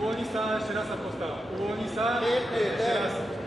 大西さん、白坂コスタ、大西さん、白坂。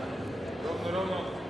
ロムロム。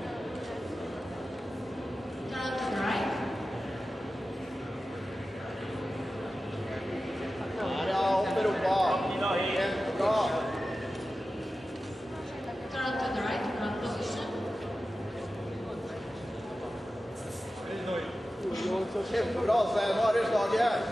Så kjempebra. Svein har i slaget.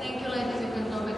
Thank you, ladies and gentlemen.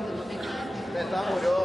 Dette er moro.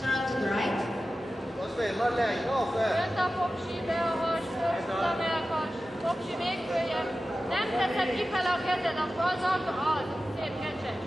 Turn to the right. Nå spiller lenge, altså. Vent da, popshibe a vas, popszame a Nem teszed kifele a kezedet, az az, az. Szép kecses.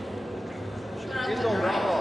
Turn to.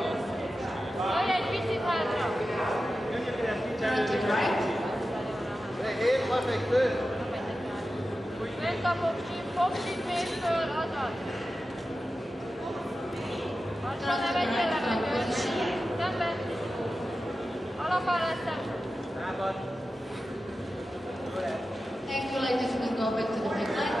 Thank you, ladies. We go back to the next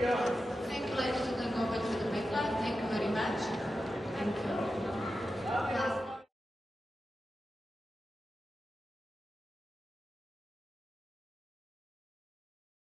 Hallelujah.